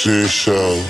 show.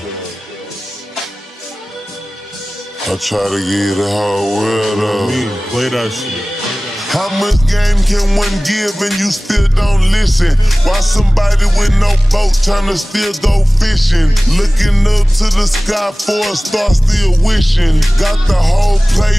I try to you the whole world. Me, play that shit. How much game can one give and you still don't listen? Why somebody with no boat trying to still go fishing? Looking up to the sky for a star, still wishing. Got the whole playbook,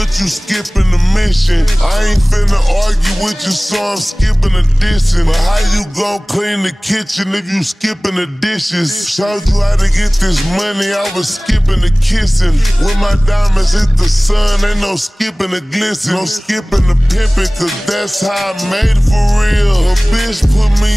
but you skipping the mission. I ain't finna argue with you, so I'm skipping the distance. But how you gon' clean the kitchen if you skipping the dishes? Showed you how to get this money, I was skipping the kissing. When my diamonds hit the sun, ain't no skipping the glisten, no skipping the pimpin', cause that's how I made it for real. A bitch put me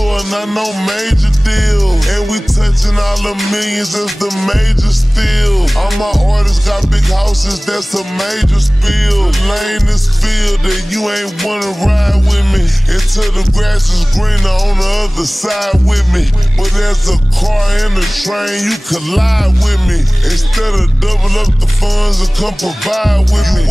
on tour, and I know major deal. And we touching all the millions, that's the major steal. All my artists got big houses, that's a major spill. Lane is filled, and you ain't wanna ride with me. Until the grass is greener on the other side with me. But there's a car and a train, you collide with me. Instead of double up the funds and come provide with me, you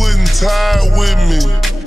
wouldn't tie with me.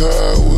Wouldn't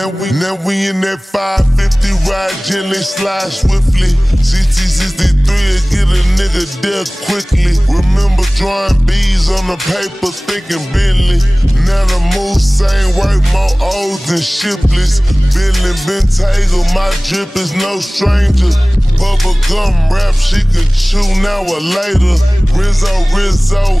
Now we, now we in that 550 ride gently, slide swiftly. GT63 will get a nigga dead quickly. Remember drawing bees on the paper, thinking Bentley. Now the moves same work, more O's than shipless. Bentley Bentayga, my drip is no stranger. Bubba gum rap, she could chew now or later. Rizzo, Rizzo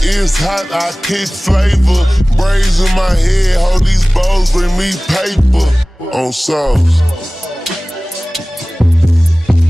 is hot, I kick flavor. Braids in my head, hold these bows, bring me paper on sauce.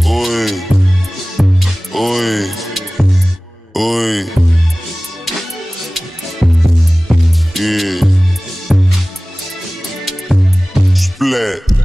Oi, oi, oi. Yeah. Splat.